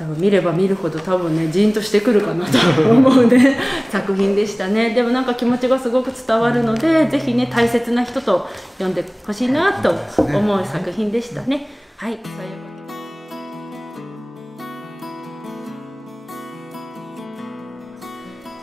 多分見れば見るほど多分ねじんとしてくるかなと思うね 作品でしたねでもなんか気持ちがすごく伝わるので是非ね大切な人と読んでほしいなと思う作品でしたね。はい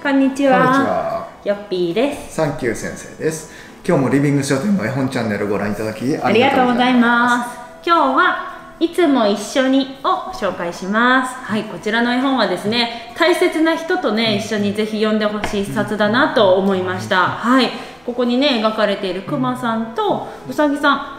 こんにちは。よっぴーです。サンキュー先生です。今日もリビング書店の絵本チャンネルご覧いただきありがとうございます。今日はいつも一緒にを紹介します。はいこちらの絵本はですね大切な人とね一緒にぜひ読んでほしい一冊だなと思いました。はい。ここにね描かれているくまさんとうさぎさん。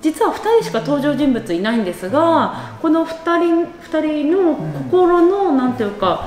実は2人しか登場人物いないんですがこの2人 ,2 人の心の何ていうか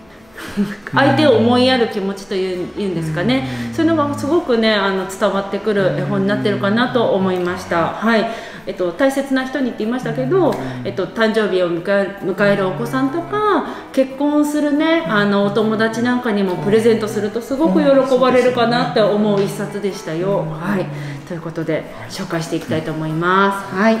相手を思いやる気持ちというんですかね。そういうのがすごくねあの伝わってくる絵本になってるかなと思いました。はいえっと、大切な人にって言いましたけど、えっと、誕生日を迎え迎えるお子さんとか結婚するねあのお友達なんかにもプレゼントするとすごく喜ばれるかなって思う一冊でしたよ。はい、ということで紹介していきたいと思います。はい、は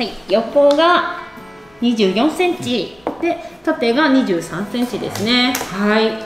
い、横が24センチ。で縦が23センチですね。はい、はい、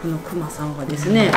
このクマさんがですね。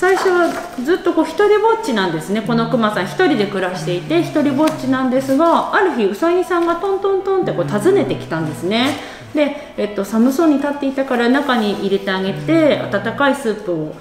最初はずっとこう一人ぼっちなんですね。このクマさん一人で暮らしていて一人ぼっちなんですがある日うさぎさんがトントントンってこう訪ねてきたんですね。で、えっと、寒そうに立っていたから中に入れてあげて温かいスープを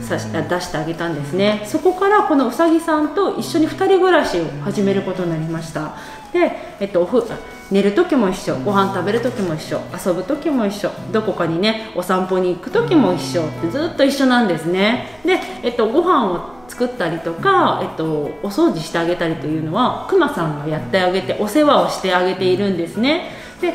さし出してあげたんですね。そこからこのうさぎさんと一緒に2人暮らしを始めることになりました。で、えっと、おふ寝る時も一緒ご飯食べる時も一緒遊ぶ時も一緒どこかにねお散歩に行く時も一緒ってずっと一緒なんですね。で、えっと、ご飯を作ったりとか、えっと、お掃除してあげたりというのはくまさんがやってあげてお世話をしてあげているんですね。で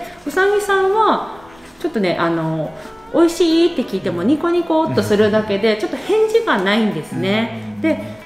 うさぎさんはちょっとねあの美味しいって聞いてもニコニコっとするだけでちょっと返事がないんですね。で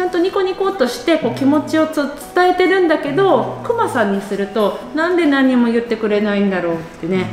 ちゃんとニコニコっとしてこう気持ちを伝えてるんだけどクマさんにするとなんで何も言ってくれないんだろうってね。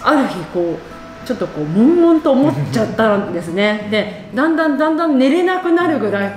ある日こうちょっとこう悶々と思っちゃったんですね。でだんだんだんだん寝れなくなるぐらい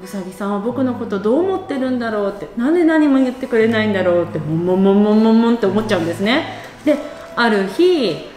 うさぎさんは僕のことどう思ってるんだろう？ってなんで何も言ってくれないんだろう？ってもんもんもんもんもんもんって思っちゃうんですね。である日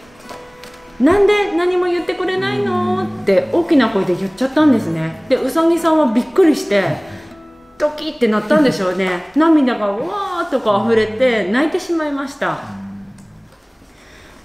なんで何も言ってくれないの？って大きな声で言っちゃったんですね。でうさぎさんはびっくりしてドキってなったんでしょうね。涙がわーっとか溢れて泣いてしまいました。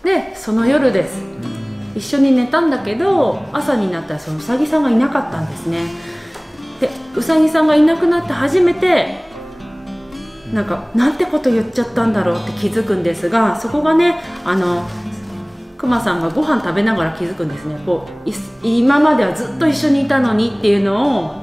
でその夜です。一緒に寝たんだけど朝になったらそのうさぎさんがいなかったんですね。でうさぎさんがいなくなって初めてなんかなんてこと言っちゃったんだろうって気づくんですがそこがねあのくまさんがご飯食べながら気づくんですね。こう今まではずっと一緒にいたのにっていうのを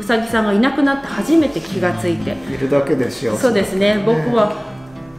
うさぎさんがいなくなって初めて気がついて。いるだけで幸せ、そうですね。僕は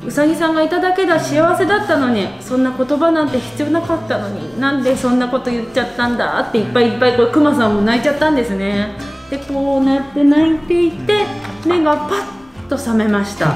うさぎさんがいただけで幸せだったのにそんな言葉なんて必要なかったのになんでそんなこと言っちゃったんだっていっぱいいっぱいこれくまさんも泣いちゃったんですね。でこうなって泣いていて目がパッと覚めました。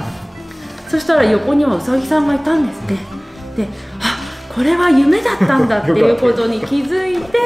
そしたら横にはうさぎさんがいたんですね。であこれは夢だったんだっていうことに気づいて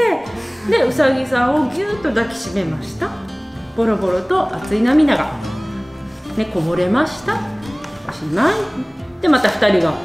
でうさぎさんをぎゅっと抱きしめました。ボロボロと熱い涙が、ね、こぼれました。おしまい。でまた2人が、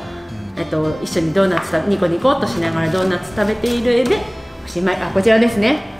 えっと、一緒にドーナツニコニコっとしながらドーナツ食べている絵でおしまい。あこちらですね。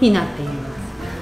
になっていま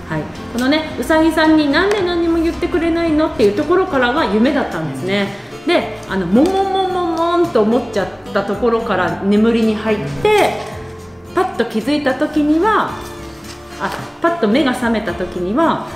す、はい、このねうさぎさんになんで何も言ってくれないのっていうところからが夢だったんですね。であのももと思っちゃったところから眠りに入ってパッと気づいた時にはあパッと目が覚めた時には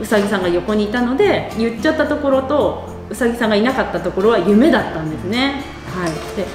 うさぎさんが横にいたので言っちゃったところとうさぎさんがいなかったところは夢だったんですね。はい、で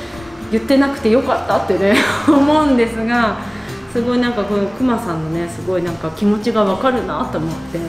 言ってなくてよかったってね 思うんですがすごいなんかこのくまさんのねすごいなんか気持ちがわかるなと思って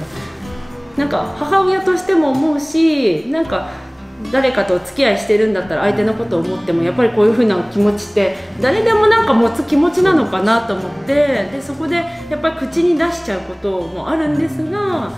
なんか母親としても思うしなんか誰かとお付き合いしてるんだったら相手のことを思ってもやっぱりこういう風な気持ちって誰でもなんか持つ気持ちなのかなと思ってでそこでやっぱり口に出しちゃうこともあるんですが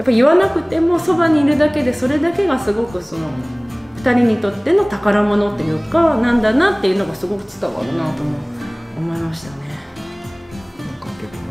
やっぱ言わなくてもそばにいるだけでそれだけがすごくその2人にとっての宝物っていうかなんだなっていうのがすごく伝わるなとも思いましたね。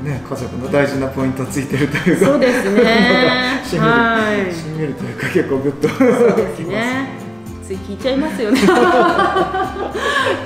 ねね家族の大事なポイントついてるというか。そうですね。しみる、はい。しみるというか結構グッと。そうですね。つい聞いちゃいますよね。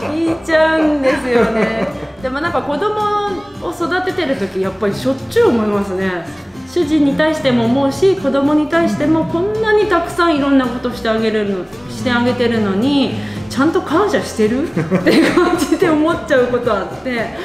聞いちゃうんですよね。でもなんか子供を育ててる時やっぱりしょっちゅう思いますね。主人に対しても思うし子供に対してもこんなにたくさんいろんなことしてあげるのしてあげてるのにちゃんと感謝してる？っていう感じで思っちゃうことあって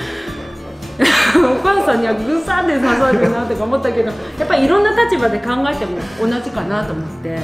お母さんにはぐさって刺さるなとか思ったけどやっぱりいろんな立場で考えても同じかなと思って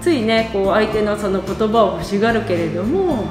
ついねこう相手のその言葉を欲しがるけれども、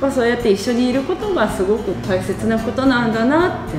まあ、そうやって一緒にいることがすごく大切なことなんだなって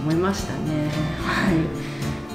思いましたね。はい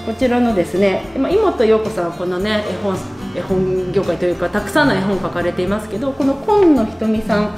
こちらのですね、まあ、妹陽子さんはこのね絵本絵本業界というかたくさんの絵本を書かれていますけどこの今野ひとみさん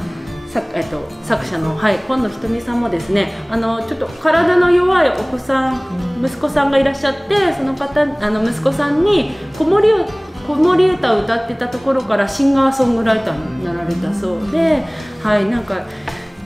作,、えっと、作者の、はい、今野ひとみさんもですねあのちょっと体の弱いお子さん息子さんがいらっしゃってその方あの息子さんに子守を子守歌を歌ってたところからシンガーソングライターになられたそうで、はい、なんか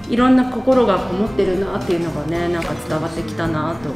いろんな心がこもってるなっていうのがねなんか伝わってきたなと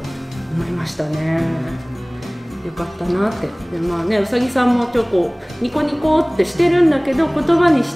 思いましたね。よかったなってでまあねうさぎさんもちょっとニコニコってしてるんだけど言葉にし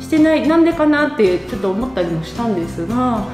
してないなんでかなってちょっと思ったりもしたんですが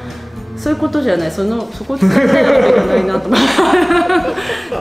そういうことじゃない。そのそこ伝えたいわけじゃないなと思って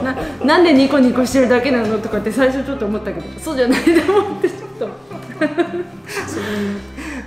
ななんでニコニコしてるだけなのとかって最初ちょっと思ったけどそうじゃないと思ってちょっと。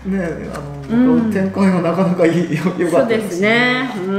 ねあの、うん。展開もなかなかいいよよかったそうですね。うー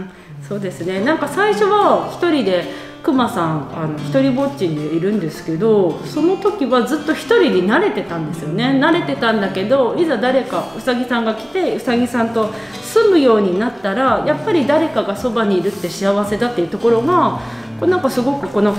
ん。そうですね。なんか最初は一人でくまさんあの一人ぼっちにいるんですけどその時はずっと一人に慣れてたんですよね。慣れてたんだけどいざ誰かうさぎさんが来てうさぎさんと住むようになったらやっぱり誰かがそばにいるって幸せだっていうところがこれなんかすごくこの、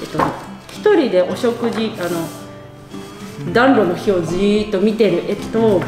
えっと、一人でお食事あの暖炉の火をじーっと見てる絵と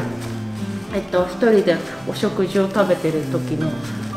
えっと、一人でお食事を食べてる時の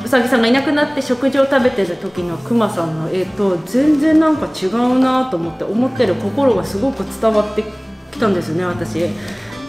うさぎさんがいなくなって食事を食べてる時のくまさんの絵と全然なんか違うなと思って思ってる心がすごく伝わってきたんですよね私。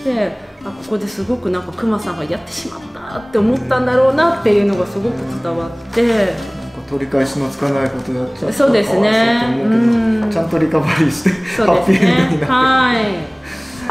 であここですごくなんかくまさんがやってしまったって思ったんだろうなっていうのがすごく伝わって。なんか取り返しのつかないことやっちゃったそうですねちゃんとリカバリーしてそうハッピーエンドになってはい。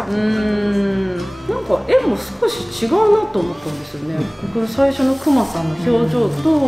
うーん、なんか絵も少し違うなと思ったんですよね。これ最初のクマさんの表情と、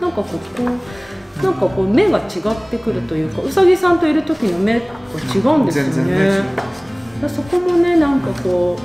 なんかこうなんかこう目が違ってくるというか、うさぎさんといる時の目が違うんですよ全然ねね。でそこもねなんかこ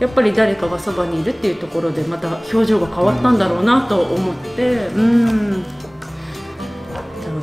うやっぱり誰かがそばにいるっていうところでまた表情が変わったんだろうなと思って、うん。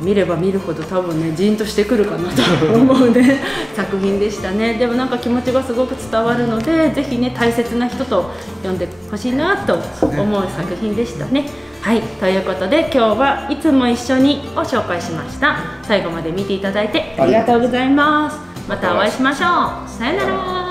見れば見るほど多分ねじんとしてくるかなと思うね 作品でしたね。でもなんか気持ちがすごく伝わるのでぜひね大切な人と読んでほしいなと思う作品でしたね。はい。ということで今日はいつも一緒にを紹介しました。最後まで見ていただいてありがとうございます。またお会いしましょう。さよなら